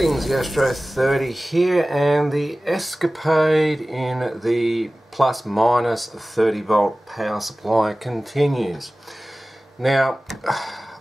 Greetings, Astro 30 here and the escapade in the plus minus 30 volt power supply continues. Now,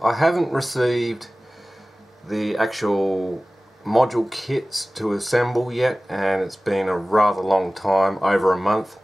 I haven't received the actual module kits to assemble yet and it's been a rather long time, over a month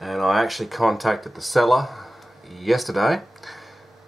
and I actually contacted the seller yesterday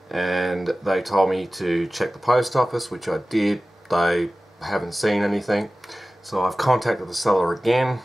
and they told me to check the post office which I did. They haven't seen anything. So I've contacted the seller again.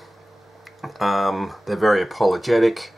Um, they're very apologetic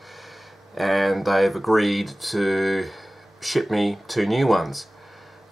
and they've agreed to ship me two new ones.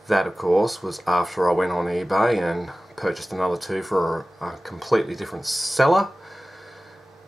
That of course was after I went on eBay and purchased another two for a, a completely different seller.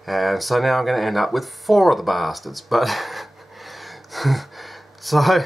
And so now I'm going to end up with four of the bastards. But so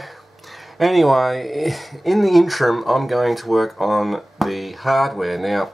Anyway, in the interim I'm going to work on the hardware. Now,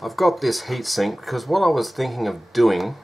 I've got this heatsink because what I was thinking of doing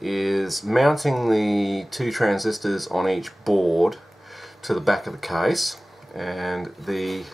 is mounting the two transistors on each board to the back of the case and the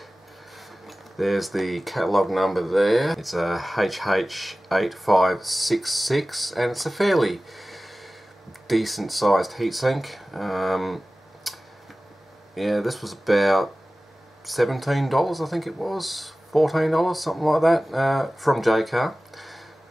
there's the catalog number there it's a HH8566 and it's a fairly decent sized heatsink um, yeah this was about $17 I think it was. $14 something like that uh, from Jaycar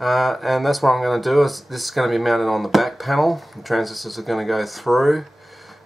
uh, and that's what I'm going to do is this is going to be mounted on the back panel. The transistors are going to go through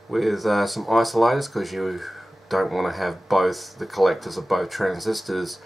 with uh, some isolators because you don't want to have both the collectors of both transistors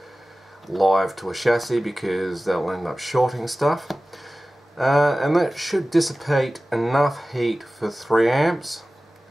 live to a chassis because they'll end up shorting stuff. Uh, and that should dissipate enough heat for 3 amps.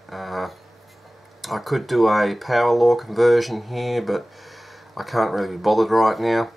Uh, I could do a power law conversion here but I can't really be bothered right now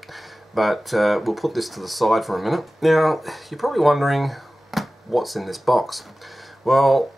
but uh, we'll put this to the side for a minute. Now you're probably wondering what's in this box. Well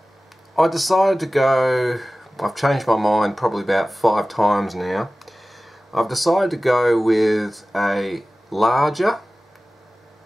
I decided to go, I've changed my mind probably about five times now. I've decided to go with a larger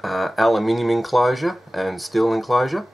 uh, aluminium enclosure and steel enclosure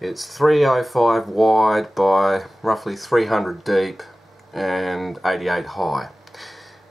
it's 305 wide by roughly 300 deep and 88 high.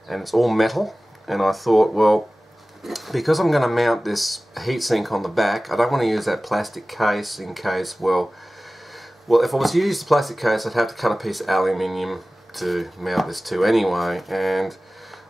And it's all metal. And I thought, well, because I'm going to mount this heatsink on the back, I don't want to use that plastic case in case, well, well, if I was to use the plastic case, I'd have to cut a piece of aluminium to mount this to anyway. And,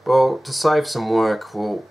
well, to save some work, well,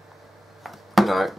you know,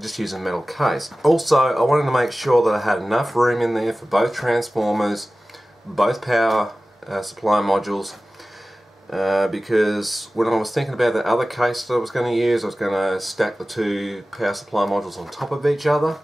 just use a metal case. Also, I wanted to make sure that I had enough room in there for both transformers, both power uh, supply modules, uh, because when I was thinking about the other case that I was going to use, I was going to stack the two power supply modules on top of each other.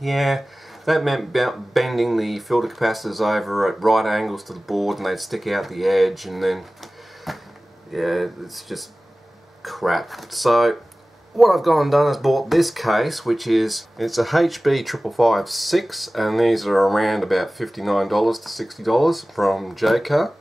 Yeah, that meant bending the filter capacitors over at right angles to the board and they'd stick out the edge and then, yeah, it's just crap. So what I've gone and done is bought this case which is it's a HB 5556 and these are around about $59 to $60 from Jaycar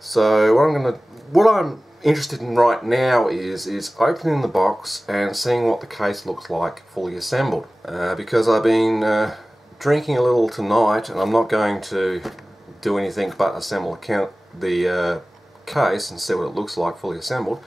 so what I'm gonna what I'm interested in right now is is opening the box and seeing what the case looks like fully assembled. Uh, because I've been uh, drinking a little tonight and I'm not going to do anything but assemble the uh, case and see what it looks like fully assembled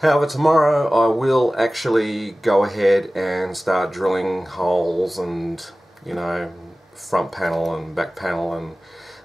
However, tomorrow I will actually go ahead and start drilling holes and, you know, front panel and back panel and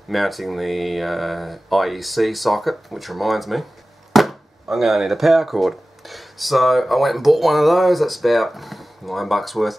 mounting the uh, IEC socket, which reminds me, I'm going to need a power cord. So I went and bought one of those, that's about nine bucks worth.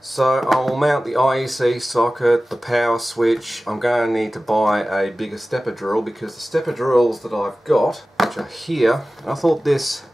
So I'll mount the IEC socket, the power switch. I'm going to need to buy a bigger stepper drill because the stepper drills that I've got, which are here, I thought this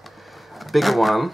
bigger one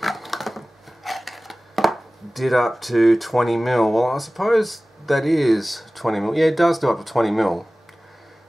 did up to 20 mil. Well, I suppose that is 20 mil. Yeah, it does do up to 20 mil.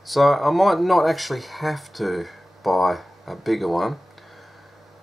So I might not actually have to buy a bigger one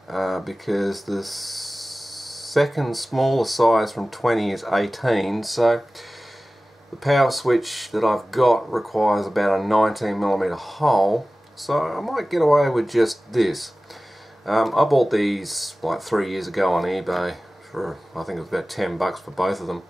uh, because the second smaller size from 20 is 18. So the power switch that I've got requires about a 19 millimeter hole. So I might get away with just this. Um, I bought these like three years ago on eBay for I think it was about 10 bucks for both of them.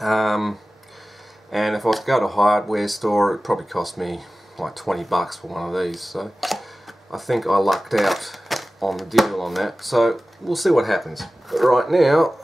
Um, and if I was to go to a hardware store it probably cost me like 20 bucks for one of these so I think I lucked out on the deal on that. So we'll see what happens. But right now,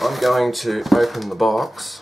I'm going to open the box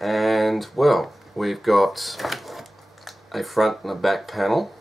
and well, we've got a front and a back panel,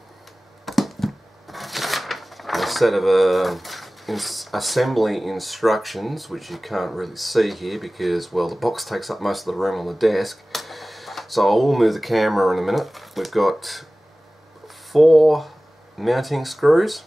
set of uh, assembly instructions, which you can't really see here because, well, the box takes up most of the room on the desk. So I will move the camera in a minute. We've got four mounting screws,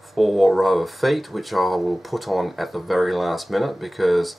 four row of feet, which I will put on at the very last minute because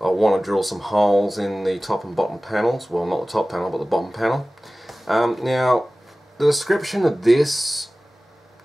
I want to drill some holes in the top and bottom panels. Well, not the top panel, but the bottom panel. Um, now, the description of this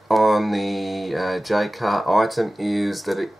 on the uh, Jaycar item is that it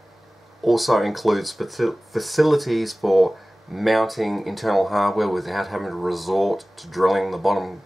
also includes facilities for mounting internal hardware without having to resort to drilling the bottom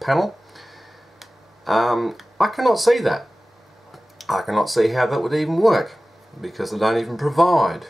panel. Um, I cannot see that. I cannot see how that would even work because they don't even provide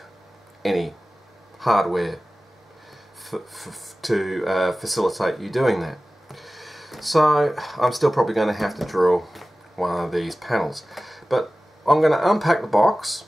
any hardware to uh, facilitate you doing that. So I'm still probably going to have to drill one of these panels. But I'm going to unpack the box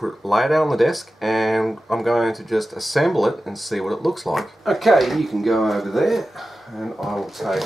put, lay it out on the desk and I'm going to just assemble it and see what it looks like. Okay, you can go over there and I will take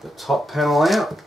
the top panel out.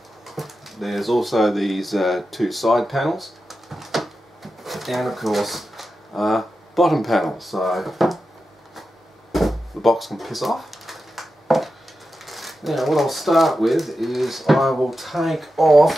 There's also these uh, two side panels and of course uh, bottom panel so the box can piss off. Now what I'll start with is I will take off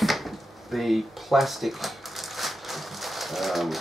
the plastic um,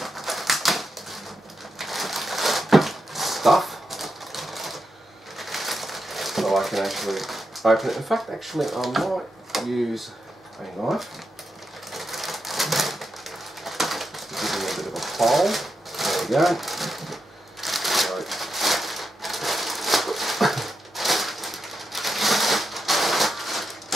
stuff so I can actually open it. In fact, actually, I might use a knife to give it a bit of a hole. There we go.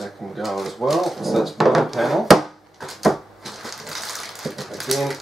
that can go as well. So that's one panel. Again,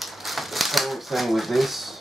same thing with this.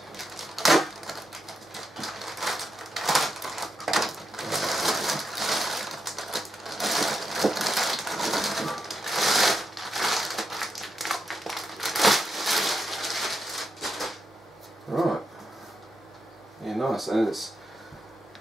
and it's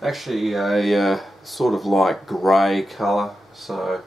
actually a uh, sort of like grey colour so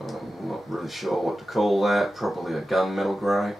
I'm not really sure what to call that. Probably a gunmetal grey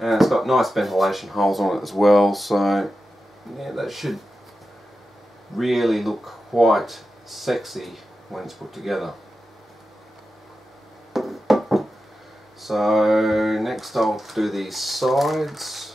and it's got nice ventilation holes on it as well so yeah that should really look quite sexy when it's put together so next I'll do these sides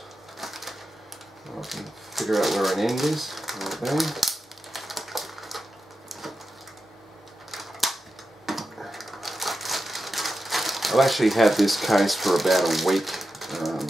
I can figure out where an end is. Okay. I've actually had this case for about a week. Um,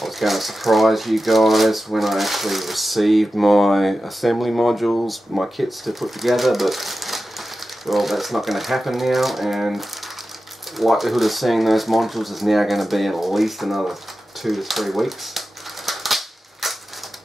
I was going to surprise you guys when I actually received my assembly modules, my kits to put together, but well that's not going to happen now and likelihood of seeing those modules is now going to be at least another two to three weeks.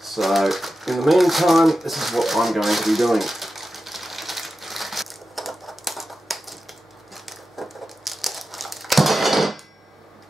So, in the meantime, this is what I'm going to be doing.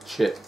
Shit.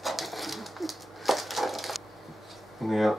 Now,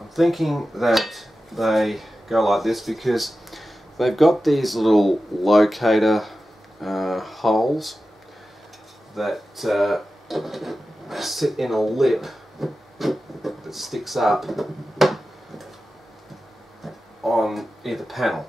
I'm thinking that they go like this because they've got these little locator uh, holes that uh, sit in a lip that sticks up on either panel,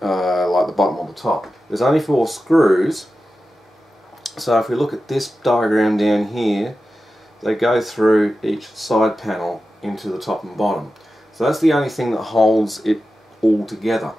uh, like the bottom or the top. There's only four screws, so if we look at this diagram down here, they go through each side panel into the top and bottom. So that's the only thing that holds it all together.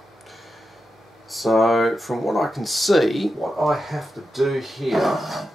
So from what I can see, what I have to do here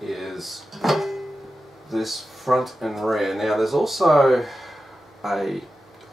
is this front and rear. Now there's also a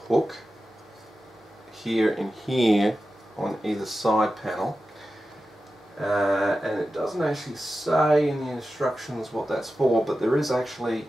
hook here and here on either side panel uh, and it doesn't actually say in the instructions what that's for but there is actually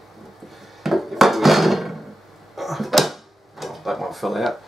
fell out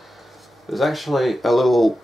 there's actually a little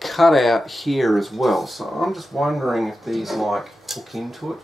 cutout here as well so I'm just wondering if these like hook into it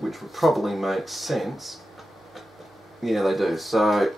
which would probably make sense. Yeah they do. So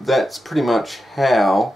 that's pretty much how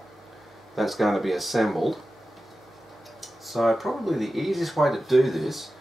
that's going to be assembled. So probably the easiest way to do this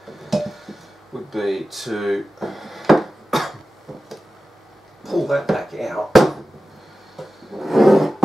would be to pull that back out and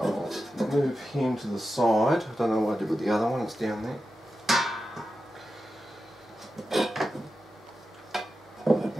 I'll move him to the side. I don't know what I did with the other one, it's down there.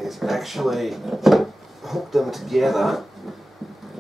He's actually hooked them together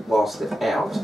whilst they're out,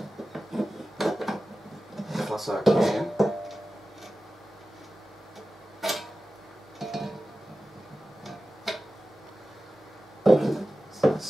plus I can.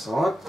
side.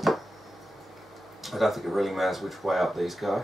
I don't think it really matters which way up these go.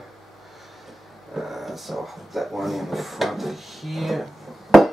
Uh, so I'll hook that one in the front of here and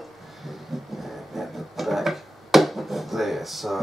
at the back there. So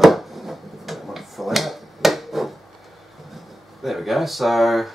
that one fill out. There we go. So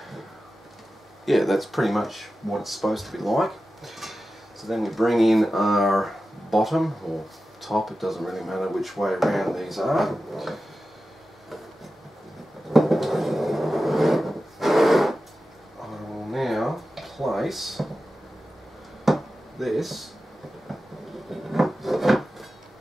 yeah, that's pretty much what it's supposed to be like. So then we bring in our bottom or top, it doesn't really matter which way around these are. Place this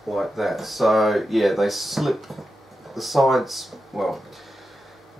like that. So yeah, they slip the sides, well,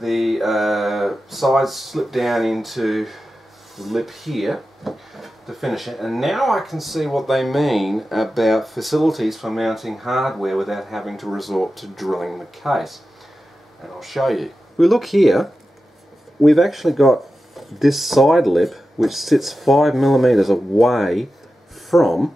the uh, sides slip down into the lip here to finish it. And now I can see what they mean about facilities for mounting hardware without having to resort to drilling the case. And I'll show you. We look here, we've actually got this side lip which sits 5 millimeters away from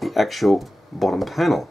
the actual bottom panel.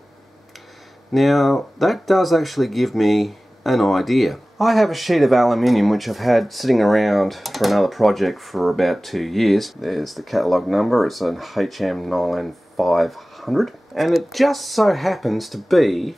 Now that does actually give me an idea. I have a sheet of aluminium which I've had sitting around for another project for about two years. There's the catalogue number, it's an HM9500 and it just so happens to be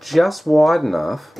just wide enough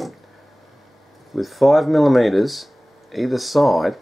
with 5 millimeters either side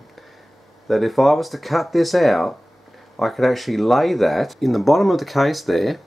that if I was to cut this out I could actually lay that in the bottom of the case there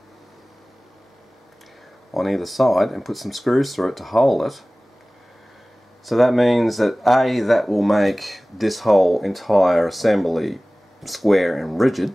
on either side and put some screws through it to hold it. So that means that A that will make this whole entire assembly square and rigid.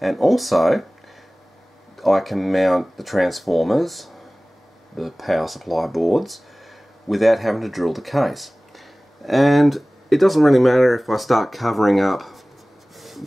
And also I can mount the transformers the power supply boards without having to drill the case. And it doesn't really matter if I start covering up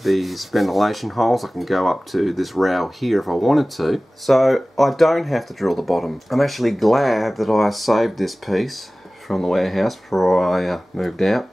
these ventilation holes. I can go up to this rail here if I wanted to. So I don't have to drill the bottom. I'm actually glad that I saved this piece from the warehouse before I uh, moved out.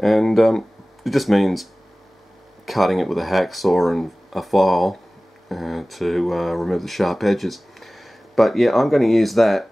And um, it just means cutting it with a hacksaw and a file uh, to uh, remove the sharp edges. But yeah, I'm going to use that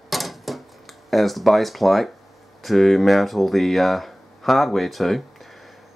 as the base plate to mount all the uh, hardware to.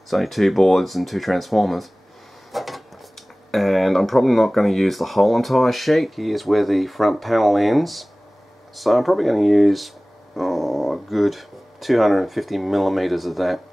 It's only two boards and two transformers. And I'm probably not going to use the whole entire sheet. Here's where the front panel ends. So I'm probably going to use oh, a good 250 millimeters of that.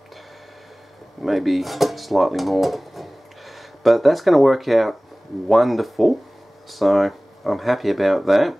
Maybe slightly more. But that's going to work out wonderful. So I'm happy about that.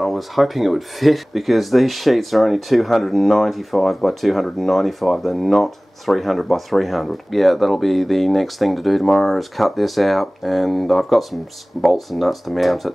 I was hoping it would fit because these sheets are only 295 by 295 they're not 300 by 300 yeah that'll be the next thing to do tomorrow is cut this out and I've got some bolts and nuts to mount it.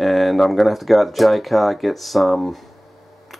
And I'm gonna have to go out to Jaycar get some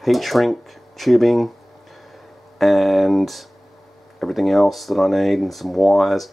heat shrink tubing and everything else that I need and some wires.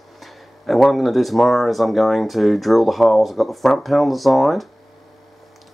And what I'm going to do tomorrow is I'm going to drill the holes. I've got the front panel designed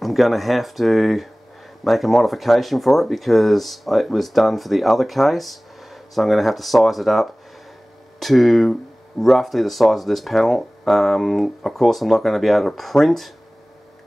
I'm going to have to make a modification for it because it was done for the other case. So I'm going to have to size it up to roughly the size of this panel. Um, of course I'm not going to be able to print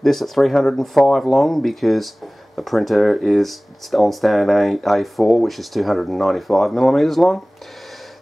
this at 305 long because the printer is on standard A4 which is 295 millimeters long.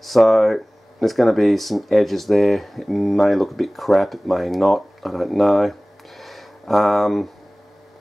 So there's going to be some edges there. It may look a bit crap it may not I don't know. Um,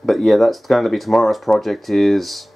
but yeah, that's going to be tomorrow's project is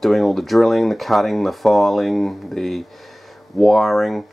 doing all the drilling, the cutting, the filing, the wiring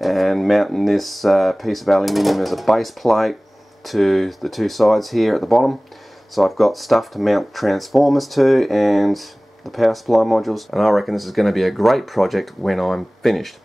and mounting this uh, piece of aluminium as a base plate to the two sides here at the bottom. So I've got stuff to mount transformers to and the power supply modules and I reckon this is going to be a great project when I'm finished.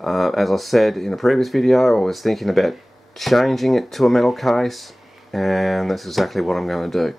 Uh, as I said in a previous video I was thinking about changing it to a metal case and that's exactly what I'm going to do.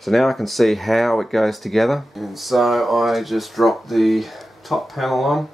So now I can see how it goes together and so I just drop the top panel on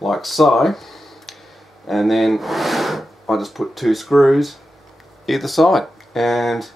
like so and then I just put two screws either side and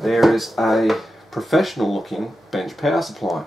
there is a professional looking bench power supply.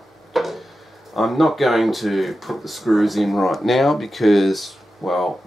I'm not going to put the screws in right now because well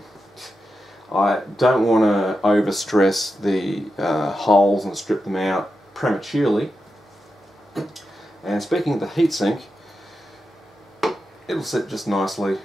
I don't want to overstress the uh, holes and strip them out prematurely and speaking of the heatsink it'll sit just nicely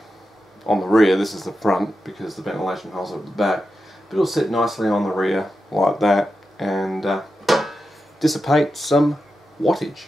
on the rear, this is the front because the ventilation holes are at the back, but it'll sit nicely on the rear like that and uh, dissipate some wattage.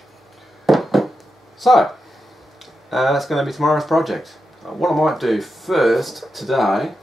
So, uh, that's going to be tomorrow's project. Uh, what I might do first today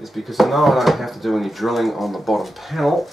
is because I know I don't have to do any drilling on the bottom panel,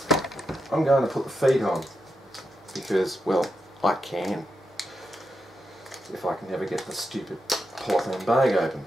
I'm going to put the feet on because, well, I can if I can ever get the stupid polythene bag open.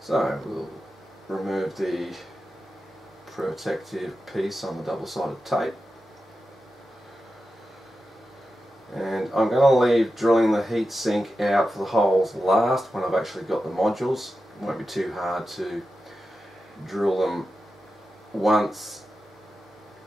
So we'll remove the protective piece on the double-sided tape and I'm going to leave drilling the heat sink out for the holes last when I've actually got the modules. It won't be too hard to drill them once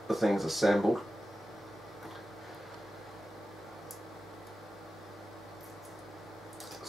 the thing's assembled.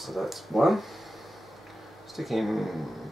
so that's one. Sticking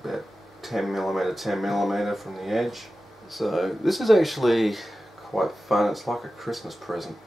about 10 millimeter, 10 millimeter from the edge. So this is actually quite fun. It's like a Christmas present.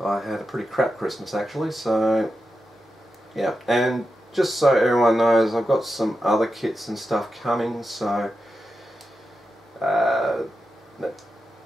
I had a pretty crap Christmas actually, so yeah. And just so everyone knows, I've got some other kits and stuff coming, so uh,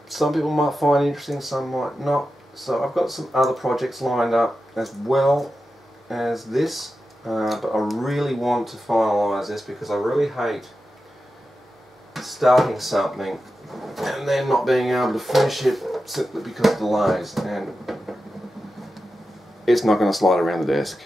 some people might find interesting, some might not. So I've got some other projects lined up as well as this uh, but I really want to finalise this because I really hate starting something and then not being able to finish it simply because of delays and it's not going to slide around the desk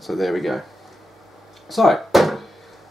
so there we go so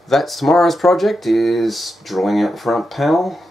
that's tomorrow's project is drawing out the front panel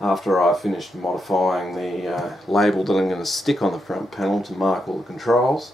after I've finished modifying the uh, label that I'm going to stick on the front panel to mark all the controls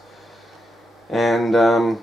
and um,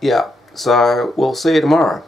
yeah, so we'll see you tomorrow.